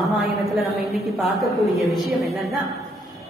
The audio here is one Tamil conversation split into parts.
ராமாயணத்துல நம்ம இன்னைக்கு பார்க்கக்கூடிய விஷயம் என்னன்னா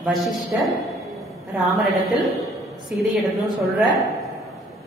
வசிஷ்டர் ராமரிடத்தில் சீதையிடத்தில் சொல்ற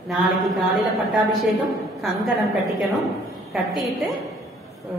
நாளைக்கு காலையில பட்டாபிஷேகம் கங்கணம் கட்டிக்கணும். கட்டிட்டு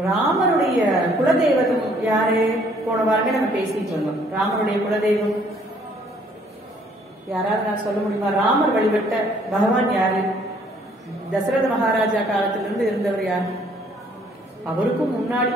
ராமருடைய குலதெய்வம் யாரு? போன வாரமே நம்ம பேசிட்டு இருந்தோம். ராமருடைய குலதெய்வம். யாராவது நான் சொல்ல முடியுமா? ராமர் வழிபட்ட பகவான் யாரு? தசரத மகாராஜா காலத்திலிருந்து இருந்தவர் யார்? அவருக்கும் முன்னாடி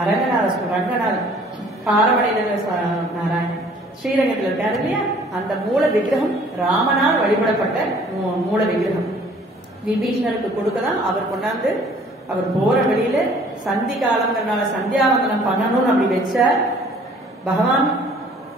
அரங்கநாத ரங்கநாதன் காரமடையில நாராயணன் ஸ்ரீரங்கத்தில் இருக்காரு இல்லையா? அந்த மூல விக்கிரகம் ராமனால் வழிபடப்பட்ட மூ- மூல விக்கிரகம். விபீஷணருக்கு கொடுக்கதான் அவர் கொண்டாந்து அவர் போற வழியில சந்தி காலங்கிறனால சந்தியாவந்தனம் பண்ணணும்னு அப்படி வச்ச பகவான்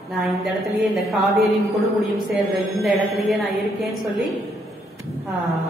நான் இந்த இடத்துலயே இந்த காவேரியும் கொடுமுடியும் சேர்ற இந்த இடத்துலயே நான் இருக்கேன்னு சொல்லி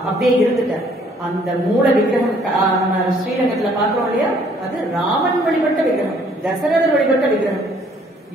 அப்படியே இருந்துட்டேன் அந்த மூல விக்கிரகம் நம்ம ஸ்ரீரங்கத்துல பாக்குறோம் இல்லையா? அது ராமன் வழிபட்ட விக்கிரகம் தசரதர் வழிபட்ட விக்கிரகம்.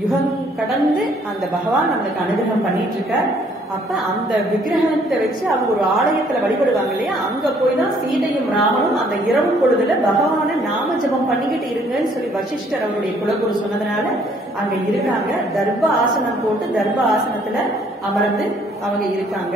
யுகம் கடந்து அந்த பகவான் நம்மளுக்கு அனுகிரகம் பண்ணிட்டு இருக்கார் அப்ப அந்த விக்கிரகத்தை வச்சு அவங்க ஒரு ஆலயத்துல வழிபடுவாங்க இல்லையா? அங்க போய் தான் சீதையும் ராமனும் அந்த இரவு பொழுதுல பகவானை நாம ஜெபம் பண்ணிக்கிட்டு இருங்கன்னு சொல்லி வசிஷ்டர் அவருடைய குலகுரு சொன்னதுனால அங்க இருக்காங்க. தர்ப ஆசனம் போட்டு தர்ப ஆசனத்துல அமர்ந்து அவங்க இருக்காங்க.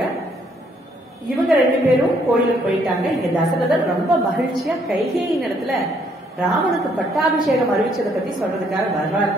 இவங்க ரெண்டு பேரும் கோயிலுக்கு போயிட்டாங்க. இங்க தசரதர் ரொம்ப மகிழ்ச்சியா கைகேயின் இடத்துல ராமனுக்கு பட்டாபிஷேகம் அறிவிச்சதை பத்தி சொல்றதுக்காக வர்றார்.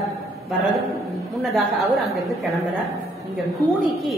வர்றதுக்கு முன்னதாக அவர் அங்கிருந்து கிளம்புறார். இங்க கூனிக்கு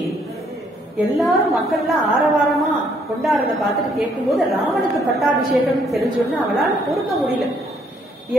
எல்லாரும் மக்கள்லாம் ஆரவாரமா கொண்டாடுறத பார்த்துட்டு கேட்கும்போது ராவனுக்கு பட்டாபிஷேகம் தெரிஞ்சோன்னு அவளால் பொறுக்க முடியல.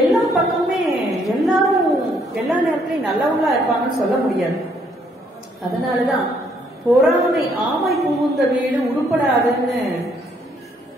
எல்லா பக்கமுமே எல்லாரும் எல்லா நேரத்திலையும் நல்லவங்களா இருப்பாங்கன்னு சொல்ல முடியாது. அதனாலதான் பொறாமை ஆமை புகுந்த வீடு உருப்படாதுன்னு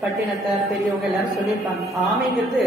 பட்டினத்தார் பெரியவங்க எல்லாரும் சொல்லியிருப்பாங்க ஆமைங்கிறது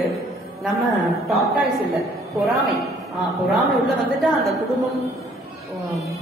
நம்ம டாக்டாய்ஸ் இல்லை பொறாமை. ஆ, பொறாமை உள்ள வந்துட்டா அந்த குடும்பம்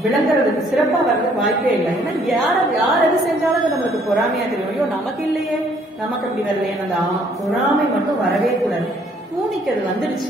விளங்குறதுக்கு சிறப்பா வர்ற வாய்ப்பே இல்லை. ஏன்னா யார யார் எது செஞ்சாலும் அது நம்மளுக்கு பொறாமையா தெரியும். ஐயோ நமக்கு இல்லையே நமக்கு அப்படி வரலையே அந்த ஆ- பொறாமை மட்டும் வரவே கூடாது. பூனிக்கு அது வந்துடுச்சு.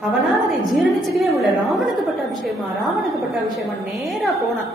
அவனால் அதை ஜீரணிச்சுக்கவே உள்ள ராமனுக்கு பட்ட விஷயமா ராமனுக்கு பட்ட விஷயமா நேரா போனான்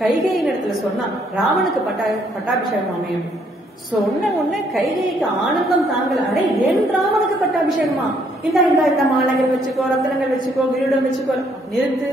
கைகையின் இடத்துல சொன்னா ராமனுக்கு பட்டா பட்டாபிஷேகம் அமையும். சொன்ன உடனே கைகைக்கு ஆனந்தம் தாங்கள் அடே என் ராமனுக்கு பட்டாபிஷேகமா? இந்த இந்தா இந்தா இந்த மாலைகள் வச்சுக்கோ ரத்தனங்கள் வச்சுக்கோ கிரீடம் வச்சுக்கோ. நிறுத்து.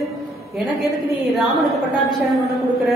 எனக்கு எதுக்கு நீ ராமனுக்கு பட்டாபிஷேகம் பண்ண கொடுக்குற?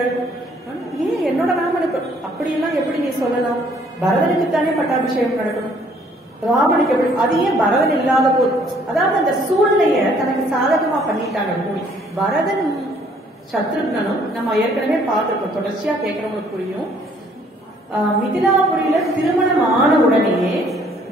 ஏன் என்னோட ராமனுக்கு? அப்படியெல்லாம் எப்படி நீ சொல்லலாம்? பரதனுக்கு தானே பட்டாபிஷேகம் நடக்கணும். ராமனுக்கு எப்படி? அது ஏன் பரதன் இல்லாத போது? அதாவது அந்த சூழ்நிலைய தனக்கு சாதகமா பண்ணிட்டாங்க. பரதன் சத்ருக்னனும் நம்ம ஏற்கனவே பார்த்துருக்கோம். தொடர்ச்சியா கேட்கறவங்களுக்கு புரியும். ஆஹ் மிதிலாபுரியில திருமணம் ஆன உடனேயே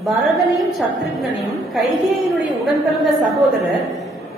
பரதனையும் சத்ருக்னனையும் கைகேயினுடைய உடன் பிறந்த சகோதரர்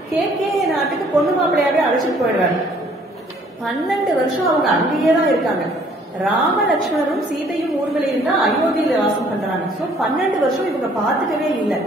கேகேய நாட்டுக்கு பொண்ணு மாப்பிளையாவே அழைச்சிட்டு போயிடுறாரு. பன்னெண்டு வருஷம் அவங்க அங்கேயே தான் இருக்காங்க. ராம லட்சுமணரும் சீதையும் ஊர்களில் தான் அயோத்தியில வாசம் பண்றாங்க. சோ பன்னெண்டு வருஷம் இவங்க பார்த்துக்கவே இல்லை.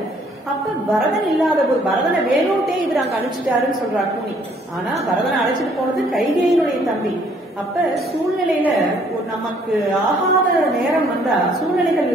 அப்ப பரதன் இல்லாத போது பரதனை வேணும்ட்டே இவர் அங்க அனுப்பிச்சிட்டாருன்னு சொல்றா கூனி ஆனா பரதனை அழைச்சிட்டு போனது கைகேயினுடைய தம்பி. அப்ப சூழ்நிலையில ஒரு நமக்கு ஆகாத நேரம் வந்தா சூழ்நிலைகள்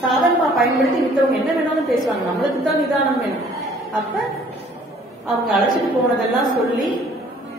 சாதகமா பயன்படுத்தி மித்தவங்க என்ன வேணாலும் பேசுவாங்க. நம்மளுக்கு தான் நிதானம் வேணும். அப்ப அவங்க அழைச்சிட்டு போனதெல்லாம் சொல்லி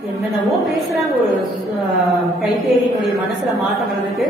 என்னென்னவோ பேசுறாங்க. ஒரு ஆஹ், மனசுல மாற்றம் வர்றதுக்கு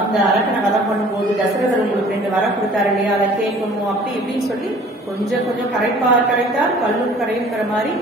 அந்த அரக்கனை வதம் பண்ணும்போது தசரதர் உங்களுக்கு ரெண்டு வரம் கொடுத்தாரு இல்லையா? அதை கேட்கணும் அப்படி இப்படின்னு சொல்லி கொஞ்சம் கொஞ்சம் கரைப்பார் கரைத்தால் கல்லும் கரையுங்கிற மாதிரி.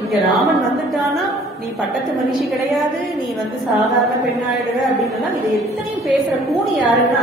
இங்க ராமன் வந்துட்டானா நீ பட்டத்து மனுஷி கிடையாது நீ வந்து சாதாரண பெண்ணாயிடுவ அப்படின்னு இது எத்தனையும் பேசுற கூணி யாருன்னா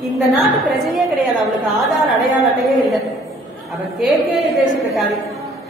இந்த நாட்டு பிரஜையே கிடையாது அவளுக்கு ஆதார் அடையாள அட்டையே இல்லை. அவ கேட்கே இருக்காரு.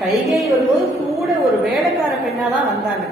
கைகை வரும்போது கூட ஒரு வேலைக்கார பெண்ணா தான் வந்தாங்க.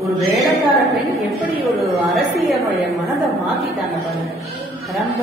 ஒரு வேலைக்கார பெண் எப்படி ஒரு அரசியலுடைய மனதை மாத்திட்டாங்க பாருங்க. ரொம்ப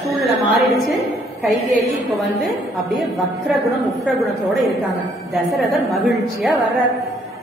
சூழ்நிலை மாறிடுச்சு. கைகேயி இப்ப வந்து அப்படியே வக்ர குணம் உக்ர குணத்தோட இருக்காங்க. தசரதர் மகிழ்ச்சியா வர்றார்.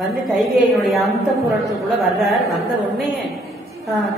வந்து கைகேயினுடைய அந்த புறத்துக்குள்ள வர்றார். வந்த உடனே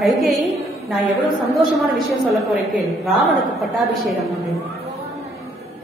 கைகேயி நான் எவ்வளவு சந்தோஷமான விஷயம் சொல்ல போறேன் கேள். ராமனுக்கு பட்டாபிஷேகம் அப்படின்னு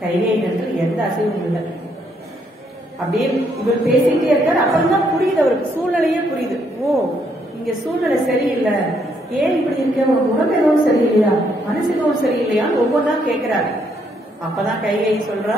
கைகேயினத்தில் எந்த அசைவும் இல்லை. அப்படியே இவர் பேசிட்டே இருக்காரு. அப்புறம் புரியுது அவருக்கு. சூழ்நிலையே புரியுது. ஓ இங்க சூழ்நிலை சரியில்லை. ஏன் இப்படி இருக்க? உனக்கு உடம்பு எதுவும் சரியில்லையா? மனசு எதுவும் சரியில்லையான்னு ஒவ்வொன்றா கேட்கிறாரு. அப்பதான் கைகை சொல்றா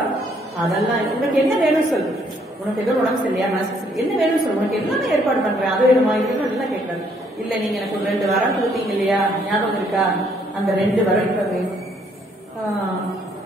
அதெல்லாம் உனக்கு என்ன வேணும் சொல்லு. உனக்கு எதுவும் உடம்பு சரியில்லையா? மனசு சரி என்ன வேணும் சொல்லு. உனக்கு என்ன ஏற்பாடு பண்றேன் அது வேணுமா? இது வேணும்? எல்லாம் கேட்கறாரு. இல்ல நீங்க எனக்கு ஒரு ரெண்டு வரம் கொடுத்தீங்க இல்லையா? ஞாபகம் இருக்கா? அந்த ரெண்டு வரம் இப்ப வேணும்.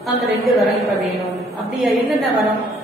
அந்த ரெண்டு வரம் இப்ப வேணும். அப்படியா? என்னென்ன வரம்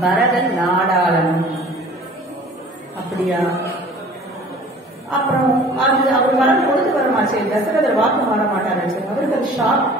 பரதன் நாடாளனும். அப்படியா? அப்புறம் அது அவர் வரம் பொழுது வரமாச்சே தசரதர் வாக்கு மாற மாட்டார் அவருக்கு அது ஷாக்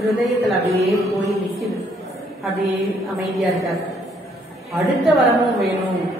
ஹிருதயத்தில் அப்படியே போய் நிற்குது. அப்படியே அமைதியா இருக்கார். அடுத்த வரமும் வேணும்.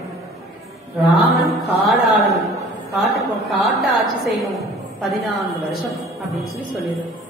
ராமன் காடாளன். காட்டு காட்ட ஆட்சி செய்யணும். பதினான்கு வருஷம் அப்படின்னு சொல்லி சொல்லிடு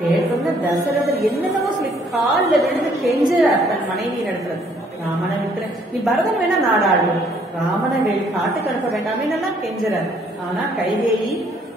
கேட்டோம்னா தசரதர் என்னென்னவோ சொல்லி காலில் விழுந்து கெஞ்சுறார் தன் மனைவி நடத்துறது. ராமனை விட்டுற நீ பரதன் வேணா நாடாடு. ராமனை வெளி காட்டுக்கு அனுப்ப வேண்டாமே. நல்லா கெஞ்சுறார். ஆனா கைகேயி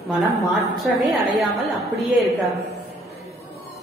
மனம் மாற்றமே அடையாமல் அப்படியே இருக்கார்.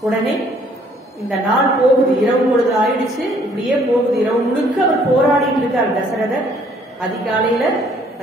உடனே இந்த நாள் போகுது. இரவு பொழுது ஆயிடுச்சு. இப்படியே போகுது. இரவு முழுக்க அவர் போராடிட்டு இருக்கார் தசரதர். அதிகாலையில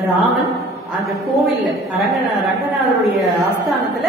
ராமன் அந்த கோவில்ல அரங்கன ரங்கநாதருடைய ஆஸ்தானத்துல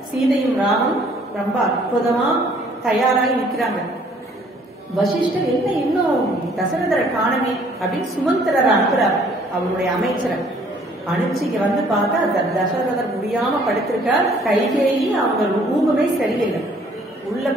சீதையும் ராமன் ரொம்ப அற்புதமா தயாராகி நிக்கிறாங்க. வசிஷ்டர் என்ன இன்னும் தசரதரை காணமே அப்படின்னு சுமந்திரரை அனுப்புறார் அவருடைய அமைச்சரை. அனுப்பிச்சு இங்க வந்து பார்த்தா த- தசரதர் முடியாம படுத்திருக்கார். கைகேயி அவங்க ரூபமே சரியில்லை. உள்ள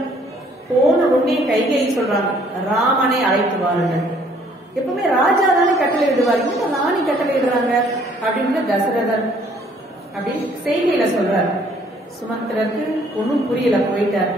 போன உடனே கைகேயி சொல்றாங்க ராமனை அழைத்து வாருங்கள். எப்பவுமே ராஜா தானே கட்டளை இடுவார். இந்த ராணி கட்டளை இடுறாங்க? அப்படின்னு தசரதர் அப்படி செய்தியில சொல்றாரு. சுமந்திரருக்கு ஒன்றும் புரியல போயிட்டார்.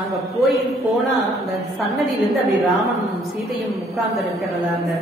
அங்க போய் போனா அந்த சன்னதியில இருந்து அப்படி ராமன் சீதையும் உட்கார்ந்து இருக்கிறத அந்த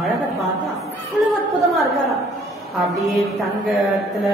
அழக பார்த்தா அவ்வளவு அற்புதமா இருக்காராம் அப்படியே தங்கத்துல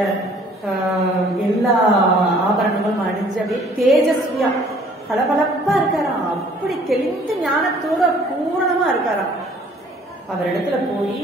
எல்லா ஆபரணங்களும் அணிஞ்சு அப்படியே தேஜஸ்வியா பளபளப்பா இருக்காராம் அப்படி தெளிந்த ஞானத்தோட பூரணமா இருக்காராம் அவர் இடத்துல போய்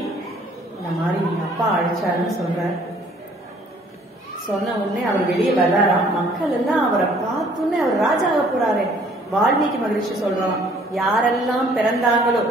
இந்த மாதிரி எங்க அப்பா அழைச்சாருன்னு சொல்றார். சொன்ன உடனே அவர் வெளியே வர்றாராம். மக்கள் எல்லாம் அவரை பார்த்துன்னு அவர் ராஜாக போறாரே. வால்மீகி மகிழ்ச்சி சொல்றோம் யாரெல்லாம் பிறந்தாங்களோ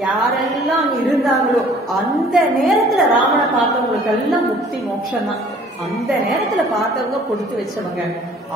யாரெல்லாம் அங்க இருந்தாங்களோ அந்த நேரத்துல ராமனை பார்த்தவங்களுக்கு எல்லாம் முக்தி மோட்சம் தான் அந்த நேரத்துல பார்த்தவங்க கொடுத்து வச்சவங்க.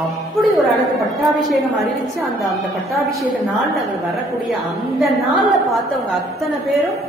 அப்படி ஒரு அளவுக்கு பட்டாபிஷேகம் அறிவிச்சு அந்த அந்த பட்டாபிஷேக நாள் அவர் வரக்கூடிய அந்த நாள்ல பார்த்தவங்க அத்தனை பேரும்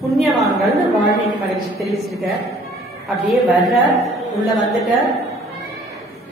புண்ணியவான்கள்னு வால்மீகி மகிழ்ச்சி தெரிவிச்சிருக்க அப்படியே வர்ற உள்ள வந்துட்ட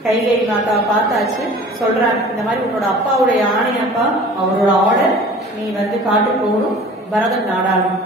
கைகை மாதாவை பார்த்தாச்சு. சொல்றாங்க இந்த மாதிரி உன்னோட அப்பாவுடைய ஆணையப்பா அவரோட ஆர்டர் நீ வந்து காட்டு போகணும் பரதன் நாடாளும்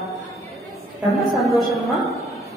ரொம்ப சந்தோஷமா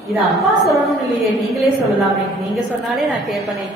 இது அப்பா சொல்லணும் இல்லையே நீங்களே சொல்லலாமே. நீங்க சொன்னாலே நான் கேட்பனே.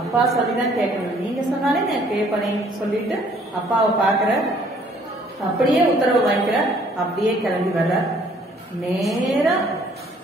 அப்பா சொல்லிதான் கேட்கணும். நீங்க சொன்னாலே நான் கேட்பனே சொல்லிட்டு அப்பாவை பாக்குற அப்படியே உத்தரவு வாங்கிக்கிற அப்படியே கிளம்பி வர்ற. நேரம்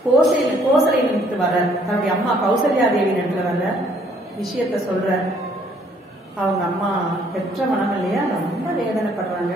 கோசையில கோசலை நினைத்து வர தன்னுடைய அம்மா கௌசல்யா தேவி இடத்துல வர விஷயத்த சொல்ற அவங்க அம்மா பெற்ற மனம் இல்லையா ரொம்ப வேதனைப்படுறாங்க.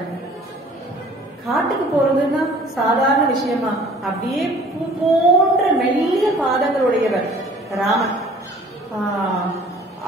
காட்டுக்கு போறதுன்னா சாதாரண விஷயமா? அப்படியே பூ போன்ற மெல்லிய பாதங்களுடையவர் ராமன்.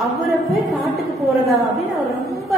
அவரை போய் காட்டுக்கு போறதா அப்படின்னு அவர் ரொம்ப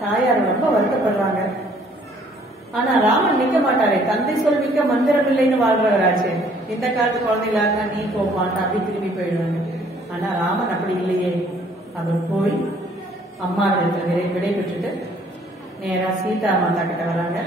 தாயார் ரொம்ப வருத்தப்படுறாங்க. ஆனா ராமன் நிக்க மாட்டாரே. தந்தை சொல் மிக்க மந்திரம் இல்லைன்னு வாழ்றவராச்சே இந்த காலத்து குழந்தைகளாக நீ போக மாட்டா அப்படி திரும்பி போயிடுவாங்க. ஆனா ராமன் அப்படி இல்லையே. அவர் போய் அம்மா இடத்துல விடை விடை பெற்றுட்டு நேரா சீதா மாதா கிட்ட வராங்க.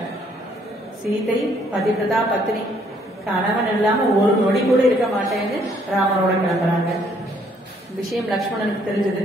சீதை பதிவிரதா பத்தினி. கணவன் இல்லாம ஒரு நொடி கூட இருக்க மாட்டேன்னு ராமனோட கிளம்புறாங்க. விஷயம் லக்ஷ்மணனுக்கு தெரிஞ்சது.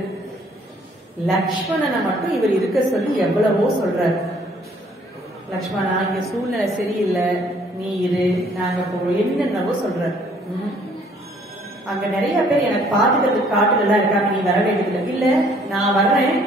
லக்ஷ்மணனை மட்டும் இவர் இருக்க சொல்லி எவ்வளவோ சொல்றாரு. லக்ஷ்மணா இங்க சூழ்நிலை சரியில்லை. நீ இரு நாங்க போறோம் என்னென்னவோ சொல்றாரு. ம். அங்க நிறைய பேர் எனக்கு பாத்துக்கிறதுக்கு காட்டுல எல்லாம் இருக்காங்க. நீ வர வேண்டியதில்லை. இல்ல நான் வர்றேன்.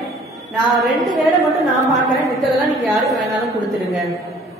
நான் ரெண்டு வேலை மட்டும் நான் பாக்குறேன் மித்ததெல்லாம் நீங்க யாருக்கு வேணாலும் கொடுத்துருங்க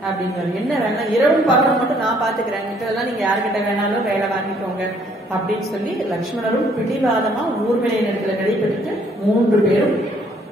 அப்படின்னு என்ன வேணாம் இரவும் பகலும் மட்டும் நான் பாத்துக்கிறேன் மித்ததெல்லாம் நீங்க யாருக்கிட்ட வேணாலும் வேலை வாங்கிக்கோங்க. அப்படின்னு சொல்லி லக்ஷ்மணரும் பிடிவாதமா ஊர்மலை இடத்துல நடைபெற்றுட்டு மூன்று பேரும்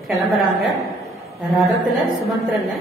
கிளம்புறாங்க. ரதத்துல சுமந்திரன்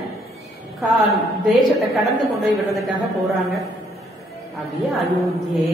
கால் தேசத்தை கடந்து கொண்டு போய் விடுறதுக்காக போறாங்க. அப்படியே அயோத்தியே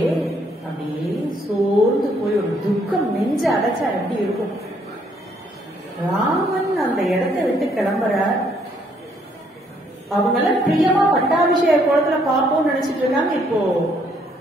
அப்படியே சோர்ந்து போய் ஒரு துக்கம் நெஞ்சு அடைச்சா எப்படி இருக்கும்? ராமன் அந்த இடத்தை விட்டு கிளம்புற அவங்கள பிரியமா பட்டாபிஷேக குளத்துல பார்ப்போம்னு நினைச்சிட்டு இருந்தாங்க இப்போ.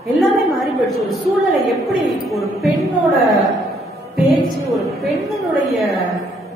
எல்லாமே மாறி போயிடுச்சு. ஒரு சூழ்நிலை எப்படி ஒரு பெண்ணோட பேச்சு ஒரு பெண்ணினுடைய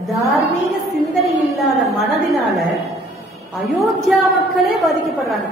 தார்மீக சிந்தனை இல்லாத மனதினால அயோத்தியா மக்களே பாதிக்கப்படுறாங்க.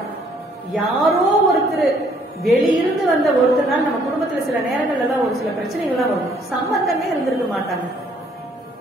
யாரோ ஒருத்தர் வெளியிருந்து வந்த ஒருத்தர்னால நம்ம குடும்பத்துல சில நேரங்கள்ல எல்லாம் ஒரு சில பிரச்சனைகள்லாம் வரும். சம்பந்தமே இருந்திருக்க மாட்டாங்க.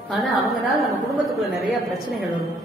ஆனா அவங்கனால நம்ம குடும்பத்துக்குள்ள நிறைய பிரச்சனைகள் வரும்.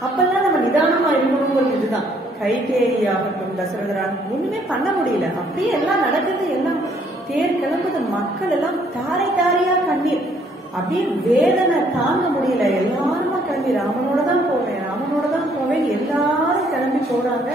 அப்பெல்லாம் நம்ம நிதானமா இருக்கணும் இதுதான். கைகேயி ஆகட்டும் தசரதரான் ஒண்ணுமே பண்ண முடியல. அப்படியே எல்லாம் நடக்குது எல்லாம் தேர் கிளம்புது மக்கள் எல்லாம் தாரை தாரையா கண்ணீர். அப்படியே வேதனை தாங்க முடியல. எல்லாருமா கிளம்பி ராமனோட தான் போவேன் அவங்களோட தான் போவேன் எல்லாரும் கிளம்பி போறாங்க.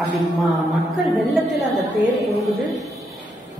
அப்படி மக்கள் வெள்ளத்தில் அந்த பேர் போகுது.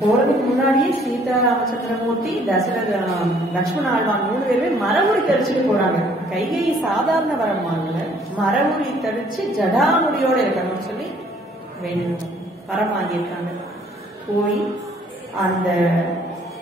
போறதுக்கு முன்னாடியே சீதா ராமச்சந்திரமூர்த்தி தசரத லக்ஷ்மண ஆழ்வான் மூணு பேருமே மரவுரி தரிச்சுட்டு போறாங்க. கைகை சாதாரண வரம் வாங்கல மரமுறி தரிச்சு ஜடாமுடியோட இருக்கணும்னு சொல்லி வேணும். வரம் வாங்கியிருக்காங்க போய் அந்த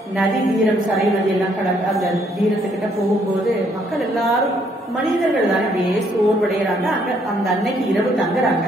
நதி தீரம் சரை நதி எல்லாம் கடந்து அந்த தீரத்துக்கிட்ட போகும்போது மக்கள் எல்லாரும் மனிதர்கள் தான் அப்படியே சோர்வடைகிறாங்க. அங்க அந்த அன்னைக்கு இரவு தங்குறாங்க.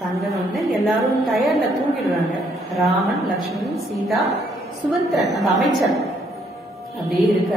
தங்கணும்னு எல்லாரும் டயர்ல தூங்கிடுறாங்க. ராமன் லக்ஷ்மணன் சீதா சுமந்திரன் அந்த அமைச்சர் அப்படியே இருக்க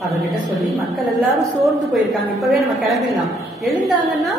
அவர்கிட்ட சொல்லி மக்கள் எல்லாரும் சோர்ந்து போயிருக்காங்க. இப்பவே நம்ம கிளம்பிடலாம். எழுந்தாங்கன்னா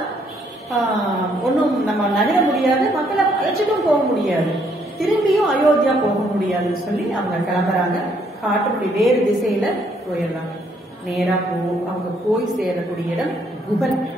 ஆஹ், ஒண்ணும் நம்ம நகர முடியாது. மக்களை அழைச்சிட்டும் போக முடியாது. திரும்பி அயோத்தியா போக முடியாதுன்னு சொல்லி அவங்க கிளம்புறாங்க. காட்டுப்படி வேறு திசையில போயிடுறாங்க. நேரா போ அவங்க போய் சேரக்கூடிய இடம் குகன்.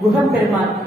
குகம் பெருமாள்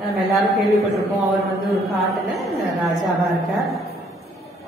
நம்ம எல்லாரும் கேள்விப்பட்டிருக்கோம் அவர் வந்து ஒரு காட்டுல ராஜாவா இருக்கார்.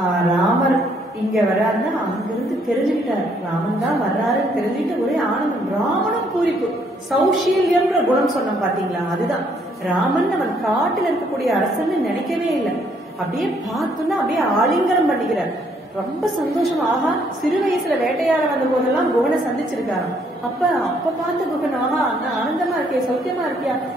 ஆஹ் ராமர் இங்க வராருன்னா அங்கிருந்து தெரிஞ்சுக்கிட்டார். ராமன் தான் வர்றாருன்னு தெரிஞ்சுக்கிட்டு ஒரே ஆனந்தம். ராமனும் பூரிப்பு. சௌஷீல்யம்ன்ற குணம் சொன்னோம் பாத்தீங்களா? அதுதான். ராமன் அவன் காட்டுல இருக்கக்கூடிய அரசன்னு நினைக்கவே இல்லை. அப்படியே பார்த்தோன்னா அப்படியே ஆலிங்கனம் பண்ணிக்கிறார். ரொம்ப சந்தோஷம் ஆஹா சிறு வயசுல வேட்டையாட வந்த போதெல்லாம் குகனை சந்திச்சிருக்காராம். அப்ப அப்ப பார்த்த குகன் ஆஹா அண்ணா ஆனந்தமா இருக்கே சௌக்கியமா இருக்கியா?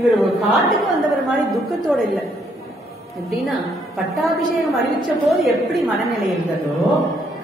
இவர் ஒரு காட்டுக்கு வந்தவர் மாதிரி துக்கத்தோட இல்ல. எப்படின்னா பட்டாபிஷேகம் அறிவிச்ச போது எப்படி மனநிலை இருந்ததோ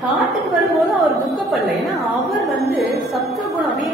காட்டுக்கு வரும்போது அவர் துக்கப்படல. ஏன்னா அவர் வந்து சத்த குணமே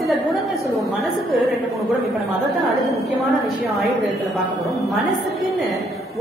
சில குணங்கள் சொல்லுவோம். மனசுக்கு ரெண்டு மூணு குணம். இப்ப நம்ம அதை தான் அடுத்து முக்கியமான விஷயம் ஆயுர்வேதத்துல பார்க்க போறோம். மனசுக்குன்னு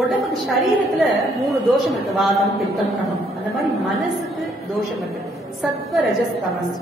உடம்புக்கு சரீரத்துல மூணு தோஷம் இருக்கு. வாதம் பித்தம் கணம் அந்த மாதிரி மனசுக்கு தோஷம் இருக்கு. சத்வ ரஜஸ் தமஸ்.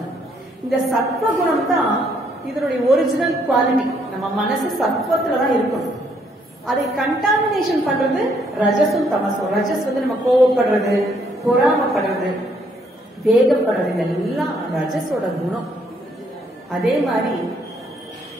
இந்த சத்வ குணம் தான் இதனுடைய ஒரிஜினல் குவாலிட்டி நம்ம மனசு சத்வத்துல தான் இருக்கணும். அதை கண்டாமினேஷன் பண்றது ரஜசும் தமசும் ரஜஸ் வந்து நம்ம கோவப்படுறது பொறாமப்படுறது வேகப்படுறது இதெல்லாம் ரஜஸோட குணம். அதே மாதிரி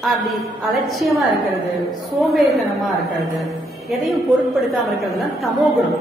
அப்படி அலட்சியமா இருக்கிறது சோம்பேறித்தனமா இருக்கிறது எதையும் பொருட்படுத்தாம இருக்கிறதுலாம் தமோகுணம்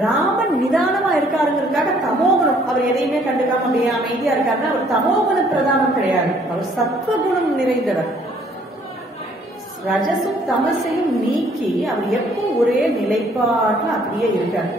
ராமன் நிதானமா இருக்காருங்கிறதுக்காக தமோகுணம் அவர் எதையுமே கண்டுக்காம அப்படியே அமைதியா இருக்காருன்னா அவர் தமோகுண பிரதானம் கிடையாது. அவர் சத்வகுணம் நிறைந்தவர். ரஜசும் தமசையும் நீக்கி அவர் எப்போ ஒரே நிலைப்பாட்டுல அப்படியே இருக்காரு.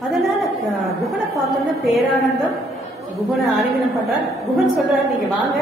அதனால குகனை பார்த்தோம்னா பேரானந்தம் குகனை ஆலிங்கனம் பண்றார் குகன் சொல்றாரு நீங்க வாங்க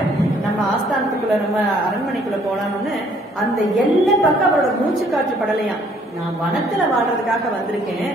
நம்ம ஆஸ்தானத்துக்குள்ள நம்ம அரண்மனைக்குள்ள போலாம்னு. அந்த எல்லை பக்கம் அவரோட மூச்சு காற்று படலையாம் நான் வனத்துல வாழ்றதுக்காக வந்திருக்கேன்.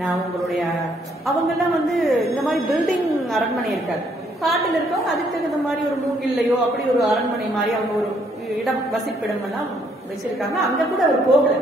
நான் உங்களுடைய அவங்க எல்லாம் வந்து இந்த மாதிரி பில்டிங் அரண்மனை இருக்காது. காட்டில் இருக்கவங்க அதுக்கு தகுந்த மாதிரி ஒரு மூங்கில்லையோ அப்படி ஒரு அரண்மனை மாதிரி அவங்க ஒரு இடம் வசிப்பிடம் எல்லாம் வச்சிருக்காங்க. அங்க கூட அவர் போகல.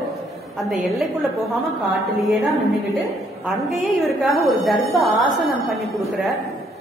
அந்த எல்லைக்குள்ள போகாம காட்டிலேயே தான் நின்றுகிட்டு அங்கேயே இவருக்காக ஒரு தர்ப்ப ஆசனம் பண்ணி கொடுக்குற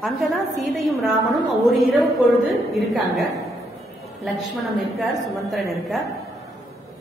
அங்கதான் சீதையும் ராமனும் ஒரு இரவு பொழுது இருக்காங்க. லக்ஷ்மணன் இருக்கார் சுமந்திரன் இருக்கார்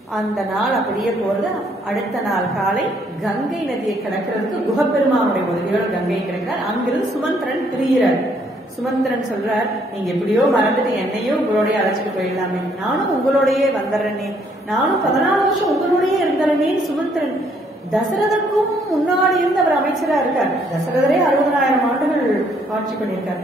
அந்த நாள் அப்படியே போறது. அடுத்த நாள் காலை கங்கை நதியை கடக்கிறதுக்கு குகப்பெருமாவுடைய உதவியோட கங்கையை கிடக்கிறார். அங்கிருந்து சுமந்திரன் பிரிகிறார் சுமந்திரன் சொல்றார் நீங்க எப்படியோ மறந்துட்டு என்னையும் உங்களோடய அழைச்சிட்டு போயிடலாமே. நானும் உங்களோடயே வந்துடுறேனே. நானும் பதினாலு வருஷம் உங்களோடயே இருந்துறேனேன்னு சுமந்திரன் தசரதற்கும் முன்னாடி இருந்து அவர் அமைச்சரா இருக்கார். தசரதரே அறுபதாயிரம் ஆண்டுகள் ஆட்சி பண்ணியிருக்கார்.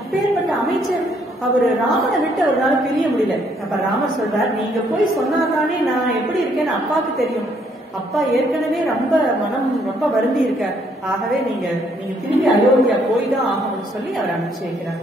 அப்பேற்பட்ட அமைச்சர் அவர் ராமனை விட்டு அவரால பிரிய முடியல. அப்ப ராமர் சொல்றார் நீங்க போய் சொன்னாதானே நான் எப்படி இருக்கேன்னு அப்பாவுக்கு தெரியும். அப்பா ஏற்கனவே ரொம்ப மனம் ரொம்ப வருந்தி இருக்கார். ஆகவே நீங்க நீங்க திரும்பி அயோத்தியா போய் தான் ஆகணும்னு சொல்லி அவர் அனுப்பிச்சு வைக்கிறார்.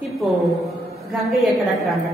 இப்போ கங்கையை கிடக்குறாங்க.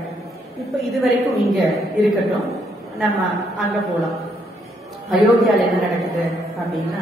இப்ப இது வரைக்கும் இங்க இருக்கட்டும். நம்ம அங்க போலாம். அயோத்தியால என்ன நடக்குது அப்படின்னா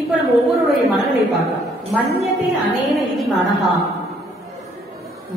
இப்ப நம்ம ஒவ்வொருடைய மனநிலை பார்க்கலாம். மன்யத்தை அனேன இதி மனகா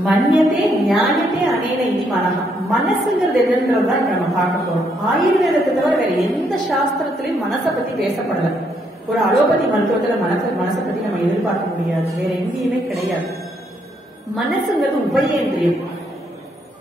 மன்யத்தே நியாயத்தே அனேன இதி மனகா மனசுங்கிறது என்னன்றது தான் இப்ப நம்ம பார்க்க போறோம். ஆயுர்வேதத்தை தவிர வேற எந்த சாஸ்திரத்திலையும் மனசை பத்தி பேசப்படல. ஒரு அலோபதி மருத்துவத்துல மனச மனசை பத்தி நம்ம எதிர்பார்க்க முடியாது. வேற எங்கேயுமே கிடையாது. மனசுங்கிறது உபயேந்திரியம்.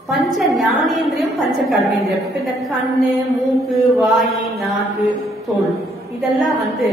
பஞ்ச ஞானேந்திரியம் பஞ்ச கர்மேந்திரியம். இந்த கண்ணு மூக்கு வாய் நாக்கு தோல். இதெல்லாம் வந்து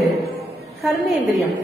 கர்மேந்திரியம்.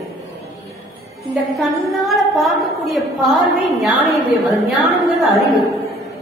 இந்த கண்ணால பார்க்கக்கூடிய பார்வை ஞானேந்திரியம். அது ஞானங்கிறது அறிவு.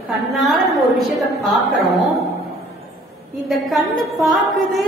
கண்ணால நம்ம ஒரு விஷயத்த பார்க்கறோம். இந்த கண்ணு பார்க்குது.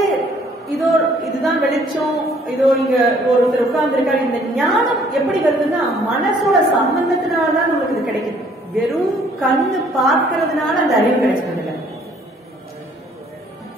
இதோ இதுதான் வெளிச்சம். இதோ இங்க ஒருத்தர் உட்கார்ந்துருக்காரு. இந்த ஞானம் எப்படி வருதுன்னா மனசோட சம்பந்தத்தினாலதான் நம்மளுக்கு இது கிடைக்குது. வெறும் கண்ணு பார்க்கறதுனால அந்த அறிவு கிடைச்சது இல்லை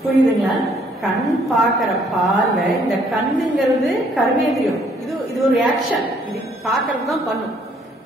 புரியுதுங்களா? கண் பார்க்கிற பார்வை இந்த கண்ணுங்கிறது கர்மேந்திரியம். இது இது ஒரு ஆக்ஷன் இது பார்க்கறது தான் பண்ணும்.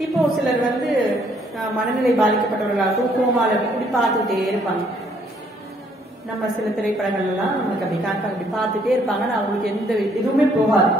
இப்போ சிலர் வந்து மனநிலை பாதிக்கப்பட்டவர்களாகவும் கோமால இப்படி பார்த்துட்டே இருப்பாங்க. நம்ம சில திரைப்படங்கள் எல்லாம் நமக்கு அப்படி காட்டுறாங்க அப்படி பார்த்துட்டே இருப்பாங்க. அவங்களுக்கு எந்த இதுவுமே போகாது.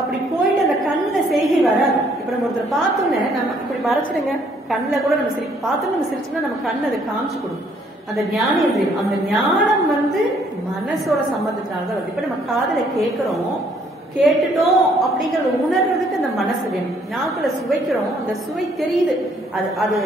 அப்படி போயிட்டு அந்த கண்ணுல செய்கை வராது. இப்ப நம்ம ஒருத்தர் பார்த்தோன்னே நம்ம இப்படி மறைச்சிடுங்க. கண்ணுல கூட நம்ம சிரி பார்த்து நம்ம சிரிச்சோம்னா நம்ம கண் அதை காமிச்சு கொடுக்கும். அந்த ஞானேந்திரியம் அந்த ஞானம் வந்து மனசோட சம்பந்தத்தினால்தான் வருது. இப்ப நம்ம காதல கேட்கிறோம் கேட்டுட்டோம் அப்படிங்கறத உணர்றதுக்கு அந்த மனசு வேணும். நாக்குல சுவைக்கிறோம் அந்த சுவை தெரியுது. அது அது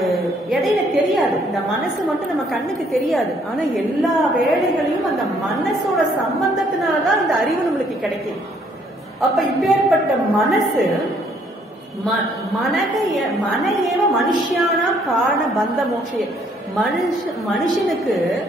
இடையில தெரியாது. இந்த மனசு மட்டும் நம்ம கண்ணுக்கு தெரியாது. ஆனா எல்லா வேலைகளையும் அந்த மனசோட சம்பந்தத்தினாலதான் இந்த அறிவு நம்மளுக்கு கிடைக்கும் அப்ப இப்பேற்பட்ட மனசு ம- மனக மன ஏவ மனுஷியானா காரண பந்த மோட்சய. மனுஷ மனுஷனுக்கு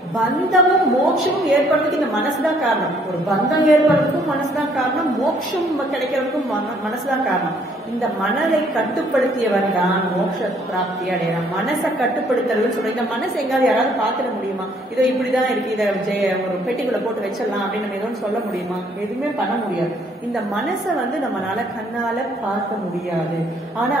பந்தமும் மோட்சமும் ஏற்படுறதுக்கு இந்த மனசுதான் காரணம். ஒரு பந்தம் ஏற்படுறதுக்கும் மனசுதான் காரணம் மோட்சம் கிடைக்கிறதுக்கும் மன- மனசுதான் காரணம். இந்த மனதை கட்டுப்படுத்தியவன் தான் மோட்ச பிராப்தி அடையலாம் மனசை கட்டுப்படுத்துறதுன்னு சொல்ற இந்த மனசு எங்காவது யாராவது பாத்துட முடியுமா? இதோ இப்படிதான் இருக்கு. இதை ஜெய ஒரு பெட்டிக்குள்ள போட்டு வச்சிடலாம் அப்படின்னு நம்ம எதுவும் சொல்ல முடியுமா? எதுவுமே பண்ண முடியாது. இந்த மனசை வந்து நம்மளால கண்ணால பார்க்க முடியாது. ஆனா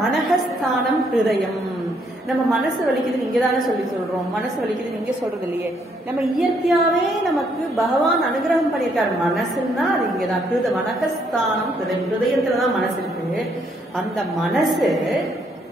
மனகஸ்தானம் ஹிருதயம். நம்ம மனசு வலிக்குதுன்னு இங்க தானே சொல்லி சொல்றோம். மனசு வலிக்குதுன்னு நீங்க சொல்றது இல்லையே நம்ம இயற்கையாவே நமக்கு பகவான் அனுகிரகம் பண்ணியிருக்காரு. மனசுன்னா அது இங்கதான் கிருத மனகஸ்தானம் ஹிருதயத்துலதான் மனசு இருக்கு. அந்த மனசு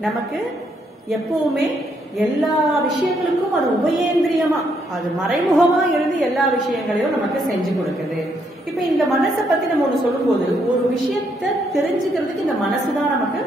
நமக்கு எப்பவுமே எல்லா விஷயங்களுக்கும் அது உபயேந்திரியமா அது மறைமுகமா இருந்து எல்லா விஷயங்களையும் நமக்கு செஞ்சு கொடுக்குது. இப்ப இந்த மனசை பத்தி நம்ம ஒண்ணு சொல்லும்போது ஒரு விஷயத்த தெரிஞ்சுக்கிறதுக்கு இந்த மனசுதான் நமக்கு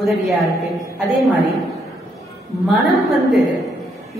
உதவியா இருக்கு. அதே மாதிரி மனம் வந்து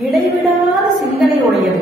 இடைவிடாத சிந்தனையுடையது.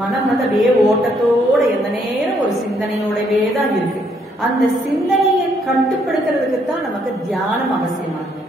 மனம் வந்து அப்படியே ஓட்டத்தோட எந்த நேரம் ஒரு சிந்தனையோடவே தான் இருக்கு. அந்த சிந்தனையை கட்டுப்படுத்துறதுக்கு தான் நமக்கு தியானம் அவசியமா இருக்கு.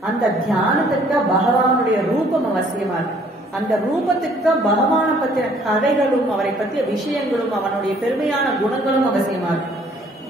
அந்த தியானத்துக்கு தான் பகவானுடைய ரூபம் அவசியமா இருக்கு. அந்த ரூபத்துக்கு தான் பகவானை பத்தின கதைகளும் அவரை பற்றிய விஷயங்களும் அவனுடைய பெருமையான குணங்களும் அவசியமா இருக்கு.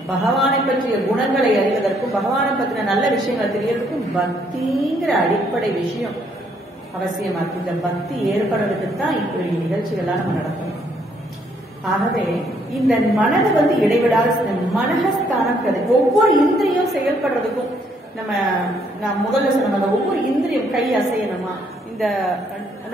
பகவானை பற்றிய குணங்களை அறிவதற்கும் பகவானை பத்தின நல்ல விஷயங்கள் தெரியறதுக்கும் பக்திங்கிற அடிப்படை விஷயம். அவசியமாக்கு இந்த பக்தி ஏற்படுறதுக்கு தான் இப்படி நிகழ்ச்சிகள்லாம் நம்ம நடத்தணும். ஆகவே இந்த மனது வந்து இடைவிடாத சிந்தனை. மனகஸ்தானங்கிறது ஒவ்வொரு இந்திரியம் செயல்படுறதுக்கும் நம்ம நான் முதல்ல சொன்ன ஒவ்வொரு இந்திரியம் கை அசையணுமா? இந்த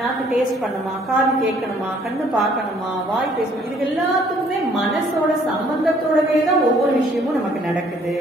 நாக்கு டேஸ்ட் பண்ணுமா காது கேட்கணுமா? கண்ணு பார்க்கணுமா? வாய் பேசணும்? இது எல்லாத்துக்குமே மனசோட சம்பந்தத்தோடவே தான் ஒவ்வொரு விஷயமும் நமக்கு நடக்குது.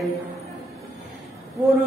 ஒரு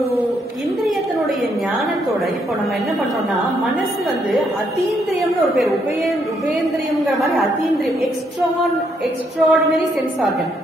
இந்திரியத்தினுடைய ஞானத்தோட இப்போ நம்ம என்ன பண்றோம்னா மனசு வந்து அதீந்திரியம்னு ஒரு பேர் உபய உபேந்திரியம்ங்கிற மாதிரி அதீந்திரியம் எக்ஸ்ட்ரான் எக்ஸ்ட்ராடினரி சென்ஸ் ஆர்கன்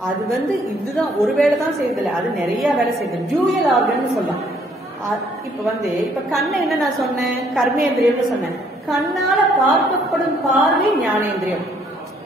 அது வந்து இதுதான் ஒரு வேலை தான் செய்யுது அது நிறைய வேலை செய்யுது ஜூயல் ஆர்கன் சொல்லலாம் இப்ப வந்து இப்ப கண்ணை என்ன நான் சொன்னேன்? கர்மேந்திரியம்னு சொன்னேன். கண்ணால பார்க்கப்படும் பார்வை ஞானேந்திரியம்.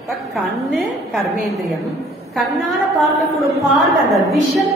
இப்ப கண்ணு கர்மேந்திரியம். கண்ணால பார்க்கக்கூடிய பார்வை அந்த விஷன்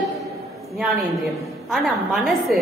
ஞானேந்திரியம். ஆனா மனசு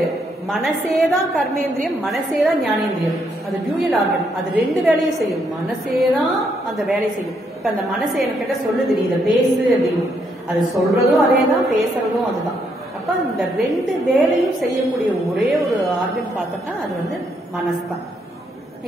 மனசே தான் கர்மேந்திரியம் மனசே தான் ஞானேந்திரியம். அது டியூயல் ஆர்கன் அது ரெண்டு வேலையும் செய்யும். மனசே தான் அந்த வேலையை செய்யும். இப்ப அந்த மனசு என்கிட்ட சொல்லுது நீ இதை பேசு அப்படின்னு. அது சொல்றதும் அதே தான் பேசுறதும் அதுதான் அப்ப இந்த ரெண்டு வேலையும் செய்யக்கூடிய ஒரே ஒரு ஆர்கன் பார்த்தோம்னா அது வந்து மனசு தான்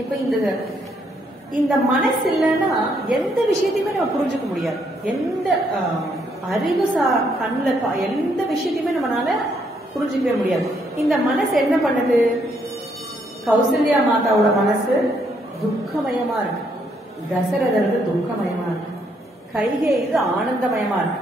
இப்ப இந்த இந்த மனசு இல்லைன்னா எந்த விஷயத்தையுமே நம்ம புரிஞ்சுக்க முடியாது. எந்த அறிவு சா கண்ணில் எந்த விஷயத்தையுமே நம்மளால புரிஞ்சுக்கவே முடியாது. இந்த மனசு என்ன பண்ணுது? கௌசல்யா மாதாவோட மனசு துக்கமயமா இருக்கு. தசரதருக்கு துக்கமயமா இருக்கு. கைகே இது ஆனந்தமயமா இருக்கு.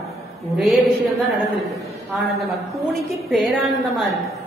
ஒரே விஷயம் தான் நடந்திருக்கு. ஆனந்தமா கூனிக்கு பேரானந்தமா இருக்கு.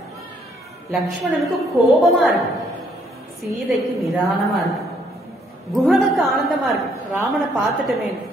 லக்ஷ்மணனுக்கு கோபமா இருக்கு. சீதைக்கு நிதானமா இருக்கு. குஹனுக்கு ஆனந்தமா இருக்கு. ராமனை பார்த்துட்டமே.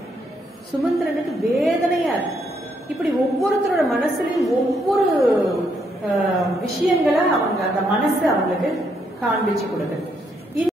சுமந்திரனுக்கு வேதனையா இருக்கு. இப்படி ஒவ்வொருத்தரோட மனசுலயும் ஒவ்வொரு விஷயங்களை அவங்க அந்த மனசு அவங்களுக்கு காண்பிச்சு கொடுக்குது.